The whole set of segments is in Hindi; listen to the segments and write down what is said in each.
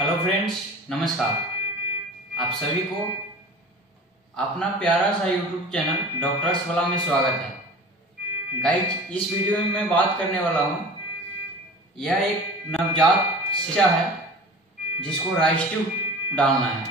हेलो फ्रेंड्स, नमस्कार। आप सभी को अपना प्यारा सा यूट्यूब चैनल डॉक्टर्स वाला में स्वागत है। गाइज़ इस वीडियो में मैं बात करने वाला हूँ। यह एक नवजात शिक्षा है, जिसको राइस ट्यूब डालना है।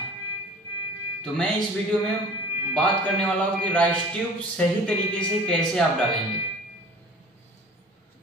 तो मैं इस वीडियो में बात करने वाला हूँ कि राइस ट्यूब सही तरीके से कैसे आप डालेंगे।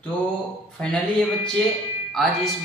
तो फाइनली ये बच्चे, आज इस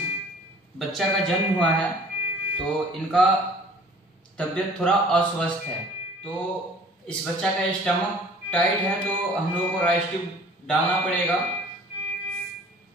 बच्चा का जन्म हुआ है। तो इनका तबीयत थोड़ा अस्वस्थ है। तो इस बच्चा का स्टमक टाइट है तो हम लोगों को राइस ट्यूब डालना पड़ेगा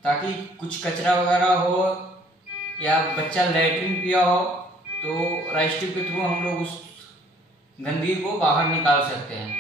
ताकि कुछ कचरा वगैरह हो या बच्चा लेटरिन पिया हो तो राइस ट्यूब के थ्रू हम लोग उस गंदगी को बाहर निकाल सकते हैं।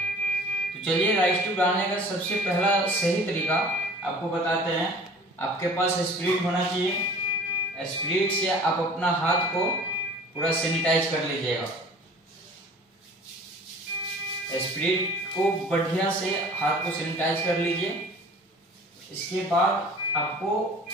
तो चलिए, राइस ट्यूब डालने का सबसे पहला सही तरीका आपको बताते हैं। आपके पास स्प्रिट होना चाहिए। स्प्रिट से आप अपना हाथ को पूरा सैनिटाइज कर लीजिएगा। स्प्रिट को बढ़िया से हाथ को सैनिटाइज कर लीजिए। इसके बाद आपको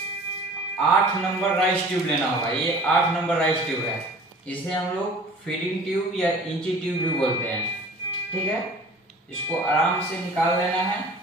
आठ नंबर राइस ट्यूब लेना होगा। ये आठ नंबर राइस ट्यूब है। इसे हम लोग फीडिंग ट्यूब या इंची ट्यूब भी बोलते हैं। ठीक है? इसको आराम से निकाल लेना है।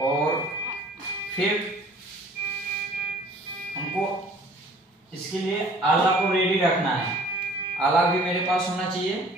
और फिर हमको इसके लिए आला को रेडी रखना है। आला भी मेरे पास होना चाहिए।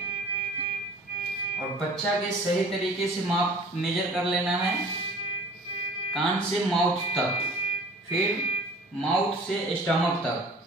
और बच्चा के सही तरीके से माप मेजर कर लेना है। कान से माउथ तक, फिर माउथ से स्टमक तक।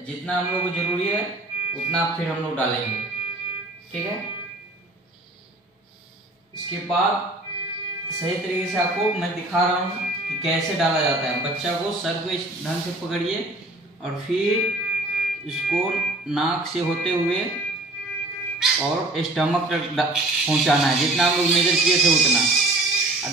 जितना हम लोग को ज़रूरी है, उतना फिर हम लोग डालेंगे। ठीक है? इसके बाद सही तरीके से आपको मैं दिखा रहा हूँ कि कैसे डाला जाता है। बच्चा को सर को इस ढंग से पकड़िए और फिर इसको नाक से होते हुए और स्टमक तक पहुँचाना है। जितना हम लोग मेजर किए थे उतना।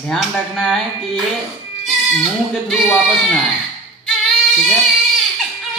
ध्यान रखना है कि ये मुँह के थ्रू वापस ना आए। ठीक है?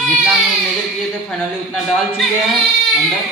जितना हम लोग मेजर किए थे फाइनली उतना डाल चुके हैं अंदर।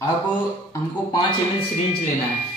अब हमको पाँच एम एल सिरिंज लेना है।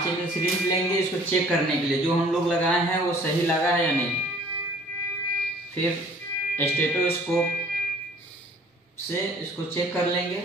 पाँच एम सिरिंज लेंगे, इसको चेक करने के लिए। जो हम लोग लगाए हैं, वो सही लगा है या नहीं? फिर स्टेटोस्कोप से इसको चेक कर लेंगे।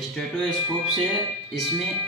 स्टेटोस्कोप से इसमें,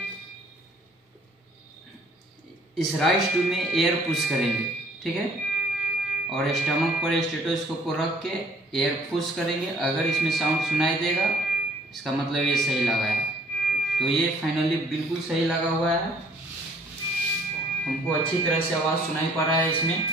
इस राइस ट्यूब में एयर पुश करेंगे, ठीक है? और स्टमक पर स्टेटोस्कोप को रख के एयर पुश करेंगे। अगर इसमें साउंड सुनाई देगा, इसका मतलब ये सही लगा है। तो ये फाइनली बिल्कुल सही लगा हुआ है। हमको अच्छी तरह से आवाज़ सुनाई पा रहा है इसमें।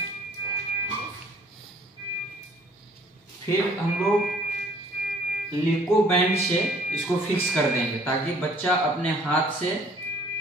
फिर हम लोग लिको बैंड से इसको फिक्स कर देंगे, ताकि बच्चा अपने हाथ से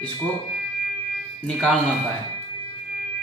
इसको निकाल ना पाए।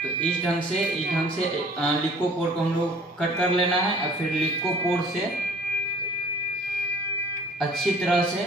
तो इस ढंग से, इस ढंग से लिको पोर को हम लोग कट कर लेना है, और फिर लिको पोर से अच्छी तरह से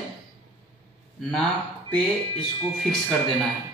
नाक पे इसको फिक्स कर देना है।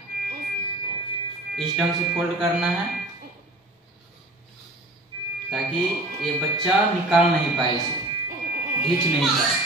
इस ढंग से फोल्ड करना है, ताकि ये बच्चा निकाल नहीं पाए इसे घींच नहीं पाए।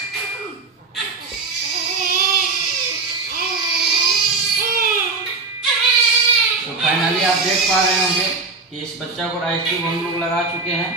तो फाइनली आप देख पा रहे होंगे कि इस बच्चा को राइस ट्यूब हम लोग लगा चुके हैं,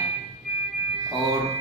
और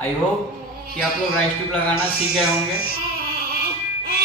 आई होप कि आप लोग राइस ट्यूब लगाना सीख गए होंगे।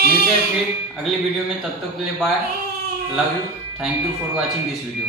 मिलते हैं फिर अगली वीडियो में, तब तक के लिए bye love you thank you for watching this video